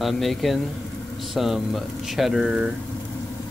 I'm making some cheddar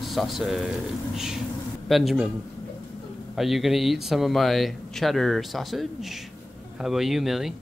sausage. Benjamin, are you gonna eat some of my cheddar sausage? How about you, Millie?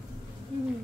Mm-hmm.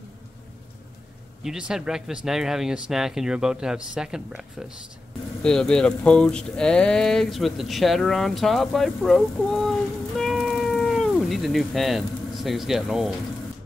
You just had breakfast, now you're having a snack, and you're about to have second breakfast. Little bit of poached eggs with the cheddar on top. I broke one. No, need a new pan. This thing's getting old.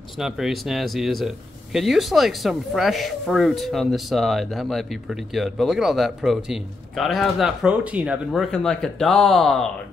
It's not very snazzy, is it? Could use like some fresh fruit on the side. That might be pretty good. But look at all that protein. Gotta have that protein. I've been working like a dog.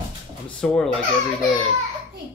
I'm sore like every day.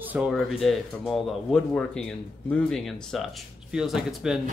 Sore every day from all the woodworking and moving and such. It feels like it's been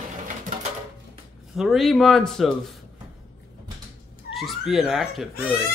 three months of just being active, really.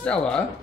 Stella,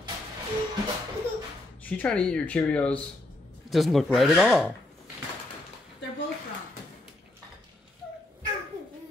she trying to eat your Cheerios? It doesn't look right at all. They're both wrong.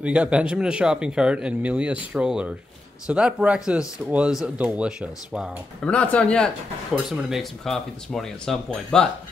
We got Benjamin a shopping cart and Millie a stroller. So that breakfast was delicious. Wow. And we're not done yet. Of course, I'm going to make some coffee this morning at some point. But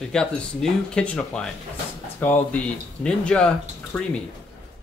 we've got this new kitchen appliance. It's called the Ninja Creami.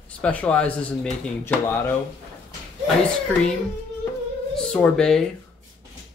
Specializes in making gelato, ice cream, sorbet,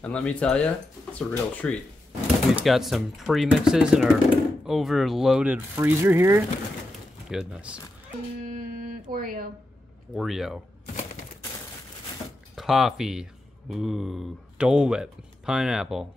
and let me tell you, it's a real treat. We've got some pre-mixes in our overloaded freezer here. Goodness. Mm, Oreo. Oreo. Coffee. Ooh. Dole Whip. Pineapple.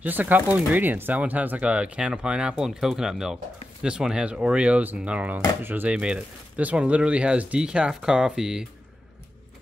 Just a couple ingredients. That one has like a can of pineapple and coconut milk. This one has Oreos and I don't know, Jose made it. This one literally has decaf coffee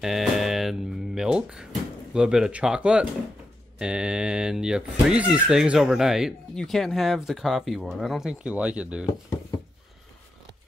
and milk, a little bit of chocolate, and you freeze these things overnight. You can't have the coffee one. I don't think you like it, dude.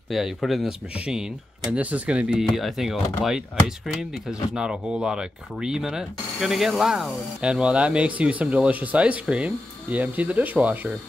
But yeah, you put it in this machine. And this is going to be, I think, a light ice cream because there's not a whole lot of cream in it. It's going to get loud. And while that makes you some delicious ice cream, you empty the dishwasher.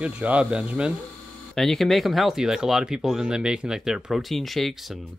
Good job, Benjamin. And you can make them healthy. Like a lot of people have been making like their protein shakes and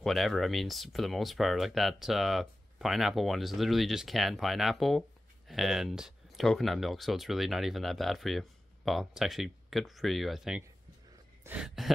whatever. I mean, for the most part, like that uh, pineapple one is literally just canned pineapple and coconut milk. So it's really not even that bad for you. Well, it's actually good for you, I think.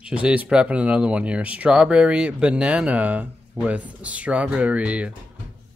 Jose's prepping another one here. Strawberry banana with strawberry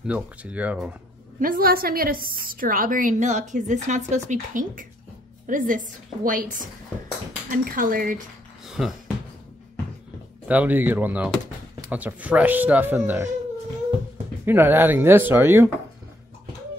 milk to go. When was the last time you had a strawberry milk? Is this not supposed to be pink? What is this? White, uncolored. That'll be a good one though. Lots of fresh stuff in there. You're not adding this, are you?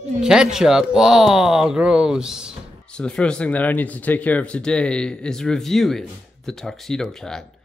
Ketchup. Oh, gross. So the first thing that I need to take care of today is reviewing the Tuxedo Cat.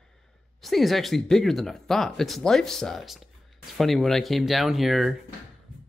This thing is actually bigger than I thought. It's life-sized. It's funny, when I came down here,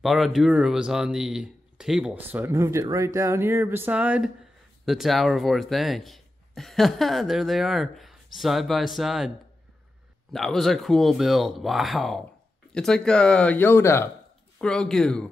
Barad-dûr was on the table, so I moved it right down here beside the Tower of Orthanc. there they are, side by side. That was a cool build. Wow. It's like uh, Yoda, Grogu,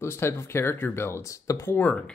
those type of character builds. The Porg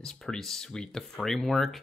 is pretty sweet. The framework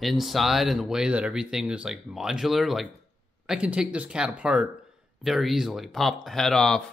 inside and the way that everything is like modular. Like I can take this cat apart very easily. Pop the head off,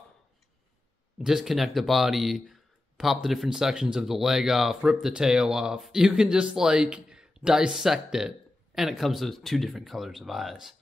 disconnect the body, pop the different sections of the leg off, rip the tail off. You can just like dissect it. And it comes with two different colors of eyes.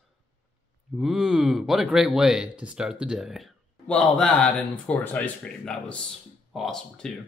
Ooh, what a great way to start the day. Well, that and of course ice cream. That was awesome too.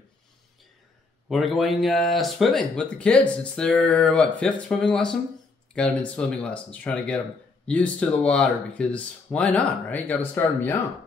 We're going uh, swimming with the kids. It's their, what, fifth swimming lesson? Got them in swimming lessons, trying to get them used to the water because why not, right? You got to start them young.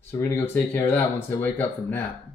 So we're to go take care of that once they wake up from nap.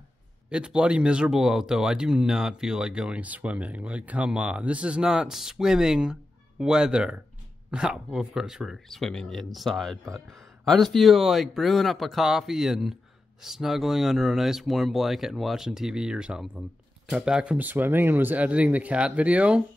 It's bloody miserable out though. I do not feel like going swimming. Like, come on. This is not swimming weather. Now, well, of course, we're swimming inside, but I just feel like brewing up a coffee and snuggling under a nice warm blanket and watching TV or something. Got back from swimming and was editing the cat video.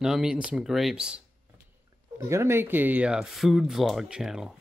Now I'm eating some grapes. We gotta make a uh, food vlog channel.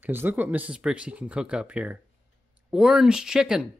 Because look what Mrs. Bricksie can cook up here. Orange chicken.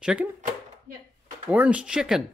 Chicken? Yep. Orange chicken.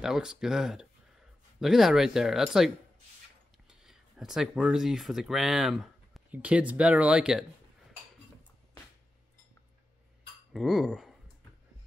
That looks good. Look at that right there. That's like that's like worthy for the gram. You kids better like it. Ooh.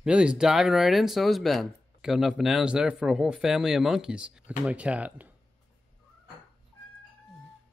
Millie's diving right in, so is Ben. Got enough bananas there for a whole family of monkeys. Look at my cat.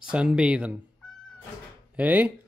Sunbathing. Hey?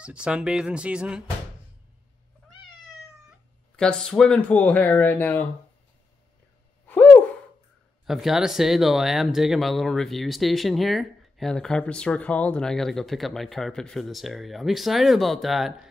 Is it sunbathing season? Got swimming pool hair right now. Whew! I've got to say though, I am digging my little review station here. Yeah, the carpet store called and I got to go pick up my carpet for this area. I'm excited about that.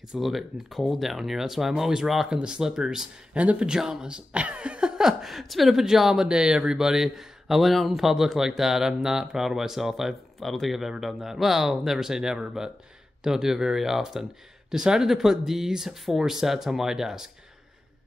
It's a little bit cold down here. That's why I'm always rocking the slippers and the pajamas. it's been a pajama day, everybody. I went out in public like that. I'm not proud of myself. I've, I don't think I've ever done that. Well, never say never, but don't do it very often. Decided to put these four sets on my desk.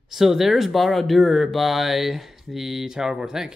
So there's Barad-dûr by the Tower of Orthanc.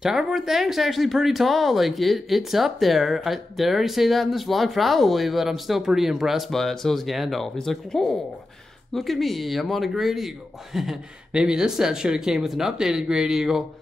Tower of Orthanc's actually pretty tall. Like it, it's up there. I did I already say that in this vlog? Probably, but I'm still pretty impressed by it. So is Gandalf. He's like, whoa, look at me. I'm on a great eagle. Maybe this set should have came with an updated great eagle.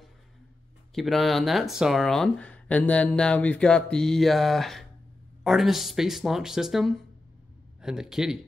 Keep an eye on that, Sauron. And then uh, we've got the uh, Artemis Space Launch System and the kitty.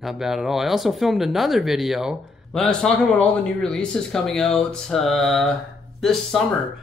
Not bad at all. I also filmed another video when I was talking about all the new releases coming out uh, this summer,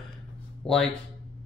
like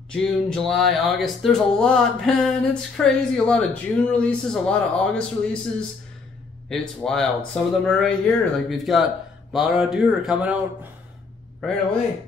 June, July, August. There's a lot, man. It's crazy. A lot of June releases, a lot of August releases. It's wild. Some of them are right here. Like we've got Barad-dûr coming out right away.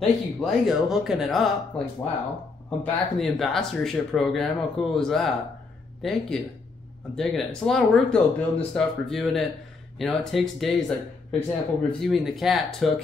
Thank you, Lego, hooking it up. Like, wow. I'm back in the ambassadorship program. How cool is that? Thank you. I'm digging it. It's a lot of work though, building this stuff, reviewing it. You know, it takes days. Like, for example, reviewing the cat took,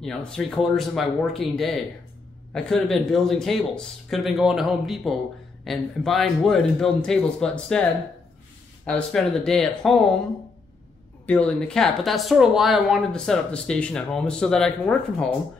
you know, three quarters of my working day. I could have been building tables. Could have been going to Home Depot and, and buying wood and building tables, but instead, I was spending the day at home building the cat. But that's sort of why I wanted to set up the station at home is so that I can work from home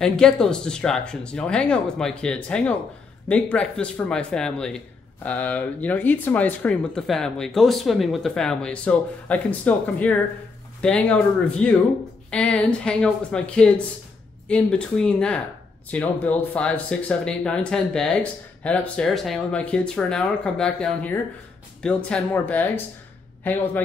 and get those distractions. You know, hang out with my kids, hang out, make breakfast for my family. Uh, you know, eat some ice cream with the family, go swimming with the family. So I can still come here, bang out a review, and hang out with my kids in between that. So, you know, build five, six, seven, eight, nine, ten bags, head upstairs, hang out with my kids for an hour, come back down here, build 10 more bags, hang out with my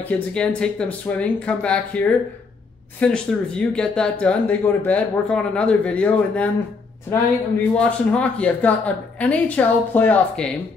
kids again, take them swimming, come back here, finish the review, get that done. They go to bed, work on another video, and then tonight I'm going to be watching hockey. I've got an NHL playoff game.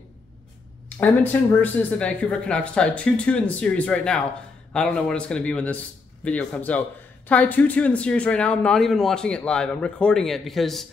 Edmonton versus the Vancouver Canucks tied 2-2 in the series right now. I don't know what it's going to be when this video comes out. Tied 2-2 in the series right now. I'm not even watching it live. I'm recording it because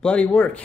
bloody work.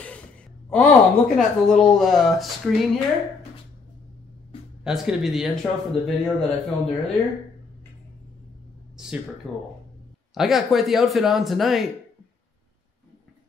Oh, I'm looking at the little uh, screen here. That's going to be the intro for the video that I filmed earlier. Super cool. I got quite the outfit on tonight.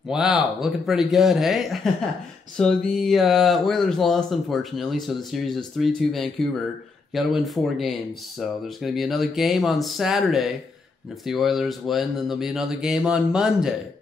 Wow, looking pretty good, hey? so the uh, Oilers lost, unfortunately, so the series is 3-2 Vancouver. You got to win four games, so there's going to be another game on Saturday, and if the Oilers win, then there'll be another game on Monday.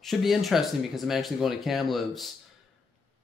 Should be interesting because I'm actually going to Kamloops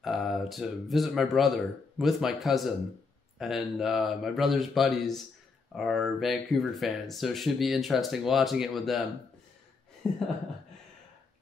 uh, to visit my brother with my cousin, and uh, my brother's buddies are Vancouver fans, so it should be interesting watching it with them.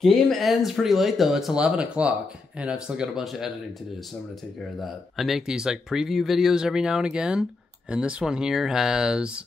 Game ends pretty late though. It's 11 o'clock, and I've still got a bunch of editing to do, so I'm going to take care of that. I make these like preview videos every now and again, and this one here has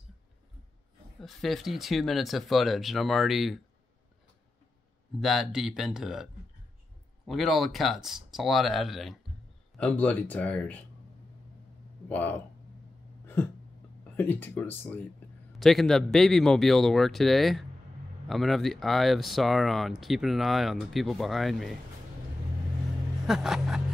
52 minutes of footage, and I'm already that deep into it. Look at all the cuts. It's a lot of editing. I'm bloody tired. Wow. I need to go to sleep. Taking the baby mobile to work today. I'm gonna have the eye of Sauron, keeping an eye on the people behind me.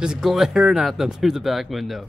just glaring at them through the back window.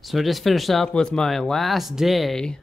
So I just finished up with my last day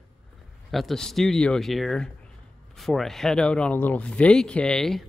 at the studio here before I head out on a little vacay.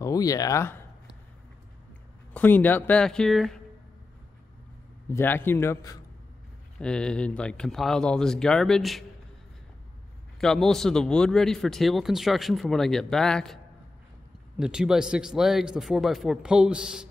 Oh yeah. Cleaned up back here. Vacuumed up and like compiled all this garbage. Got most of the wood ready for table construction for when I get back. The 2x6 legs, the 4x4 posts,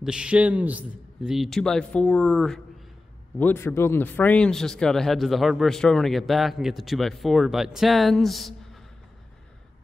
the shims, the 2x4 wood for building the frames. Just got to head to the hardware store when I get back and get the 2x4 by 10s.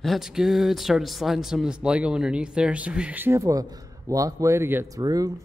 That's good. Started sliding some of this Lego underneath there. So we actually have a walkway to get through.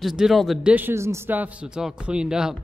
Just did all the dishes and stuff, so it's all cleaned up.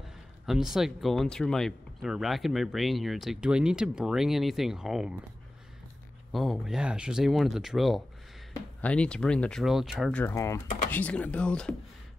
I'm just like going through my They're racking my brain here. It's like, do I need to bring anything home? Oh yeah, Jose wanted the drill. I need to bring the drill charger home. She's gonna build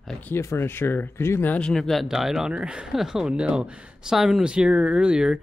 IKEA furniture. Could you imagine if that died on her? oh no. Simon was here earlier.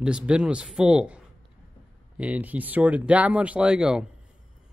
This bin was full. And he sorted that much Lego.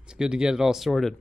It's good to get it all sorted.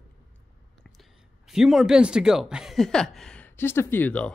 A few more bins to go. Just a few though.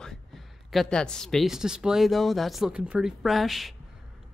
Got that space display though. That's looking pretty fresh.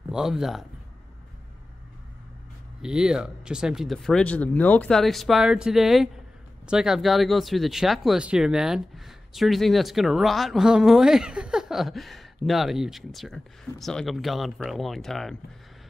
Love that. Yeah, just emptied the fridge of the milk that expired today. It's like I've got to go through the checklist here, man. Is there anything that's going to rot while I'm away? Not a huge concern. It's not like I'm gone for a long time.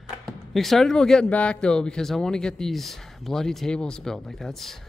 I'm excited about getting back though because I want to get these bloody tables built. Like that's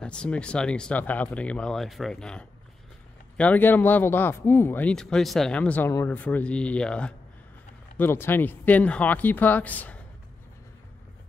that's some exciting stuff happening in my life right now. Got to get them leveled off. Ooh, I need to place that Amazon order for the uh, little tiny thin hockey pucks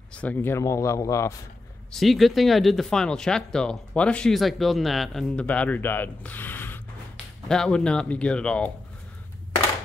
so I can get them all leveled off. See, good thing I did the final check though. What if she's like building that and the battery died? That would not be good at all.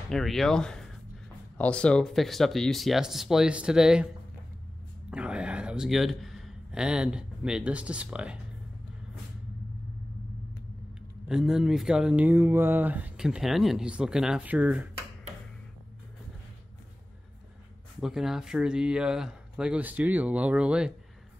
There we go. Also fixed up the UCS displays today. Oh yeah, that was good. And made this display. And then we've got a new uh, companion. He's looking after looking after the uh, Lego Studio while we're away.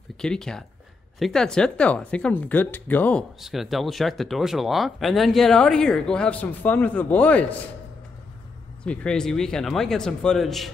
The kitty cat. I think that's it though. I think I'm good to go. Just gonna double check the doors are locked and then get out of here. Go have some fun with the boys. It's gonna be a crazy weekend. I might get some footage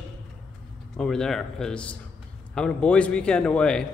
over there because having a boys' weekend away.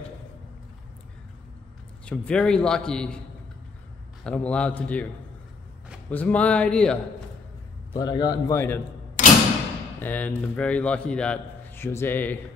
Which I'm very lucky that I'm allowed to do. It wasn't my idea, but I got invited. And I'm very lucky that Jose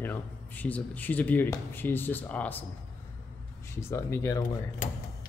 you know, she's a she's a beauty. She's just awesome. She's letting me get away.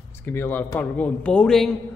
It's gonna be a lot of fun. We're going boating,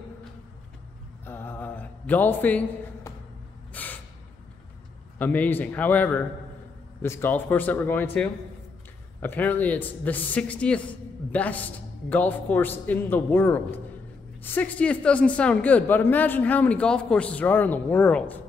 uh, golfing. Amazing. However, this golf course that we're going to, apparently it's the 60th best golf course in the world. 60th doesn't sound good, but imagine how many golf courses there are in the world.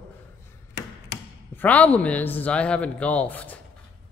The problem is, is I haven't golfed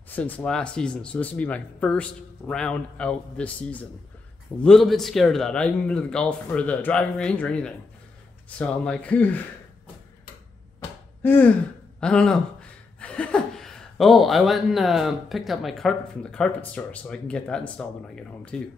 since last season. So this will be my first round out this season. A little bit scared of that. I haven't been to the golf or the driving range or anything. So I'm like, I don't know. oh, I went and uh, picked up my carpet from the carpet store so I can get that installed when I get home too.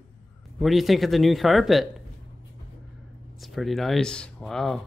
What do you think of the new carpet? It's pretty nice. Wow.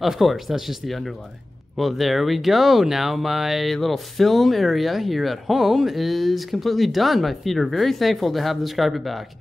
Of course, that's just the underlay. Well, there we go. Now my little film area here at home is completely done. My feet are very thankful to have this carpet back.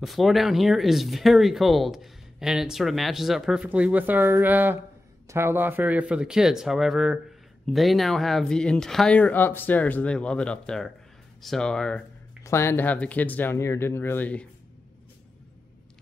The floor down here is very cold and it sort of matches up perfectly with our uh, tiled off area for the kids. However, they now have the entire upstairs and they love it up there. So our plan to have the kids down here didn't really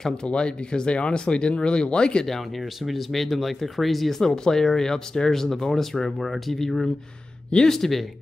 come to light because they honestly didn't really like it down here. So we just made them like the craziest little play area upstairs in the bonus room where our TV room used to be.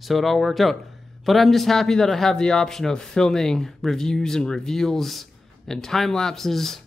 So it all worked out. But I'm just happy that I have the option of filming reviews and reveals and time lapses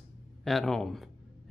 at home.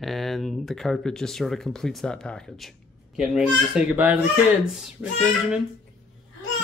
And the carpet just sort of completes that package. Getting ready to say goodbye to the kids, right, Benjamin?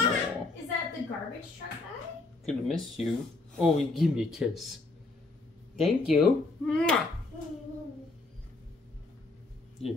No. Is that the garbage truck guy? Gonna miss you. Oh, give me a kiss. Thank you. Yeah.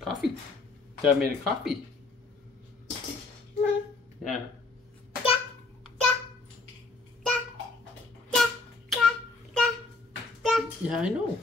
Coffee. Dad made a coffee. Yeah. Yeah, I know.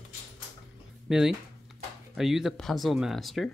Millie, are you the puzzle master?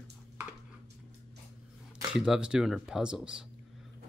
She loves doing her puzzles.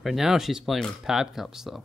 Right now she's playing with pad cups though.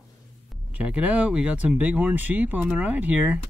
Check it out, we got some bighorn sheep on the ride here.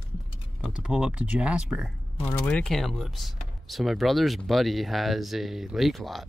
About to pull up to Jasper on our way to Kamloops. So my brother's buddy has a lake lot.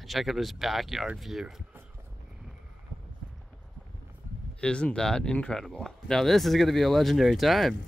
And check out his backyard view. Isn't that incredible? Now this is gonna be a legendary time.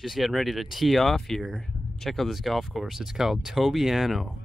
Just getting ready to tee off here. Check out this golf course. It's called Tobiano.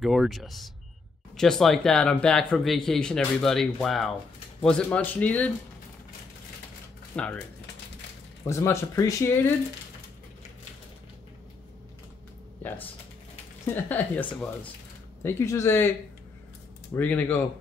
Gorgeous. Just like that, I'm back from vacation, everybody. Wow. Was it much needed? Not really. Was it much appreciated? Yes. yes, it was. Thank you, Jose. Where are you gonna go?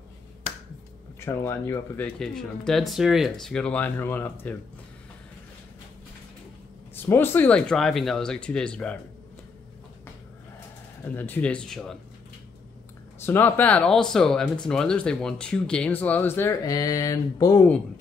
I'm trying to line you up a vacation. I'm dead serious. You gotta line her one up too. It's mostly like driving though. It's like two days of driving, and then two days of chilling. So not bad. Also, Edmonton Oilers they won two games while I was there, and boom,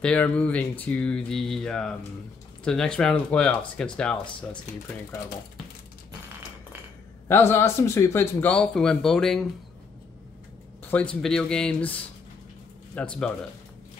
they are moving to the um, to the next round of the playoffs against Dallas. So that's gonna be pretty incredible. That was awesome. So we played some golf. We went boating. Played some video games. That's about it.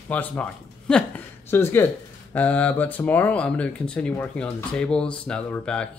Watched some hockey. so it's good. Uh, but tomorrow I'm going to continue working on the tables now that we're back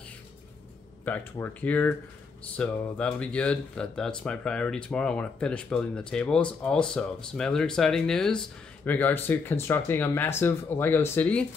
back to work here. So that'll be good. That, that's my priority tomorrow. I want to finish building the tables. Also, some other exciting news in regards to constructing a massive Lego city.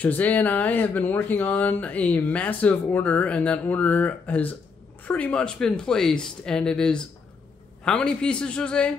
Jose and I have been working on a massive order, and that order has pretty much been placed, and it is how many pieces, Jose?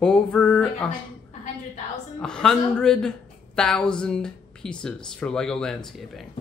Over Like a a hun- a hundred thousand. a so? Hundred thousand pieces for Lego landscaping.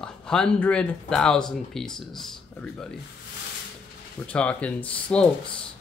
A hundred thousand pieces, everybody. We're talking slopes,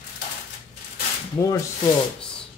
more slopes,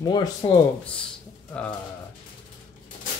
more slopes, uh,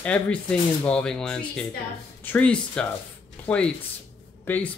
everything involving landscaping, stuff. tree stuff, plates, base,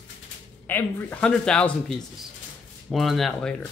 every hundred thousand pieces. More on that later.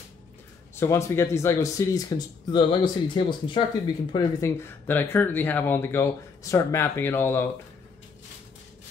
So once we get these Lego cities, the Lego City tables constructed, we can put everything that I currently have on the go, start mapping it all out,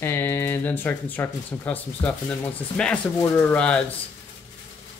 and then start constructing some custom stuff. And then once this massive order arrives,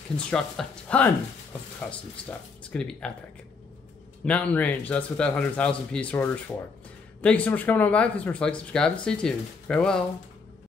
construct a ton of custom stuff. It's going to be epic. Mountain Range, that's what that 100,000 piece order is for. Thank you so much for coming on by. Please remember to like, subscribe, and stay tuned. Farewell.